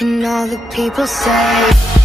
And all the people say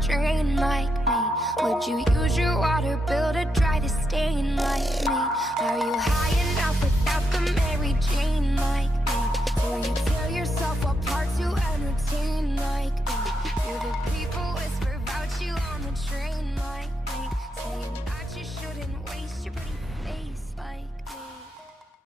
drain like me? Would you use your water bill to dry the stain like me? Are you high enough without the Mary Jane like me? Do you tell yourself apart to entertain like me? Do the people whisper about you on the train like me? Saying that you shouldn't waste your pretty face like me.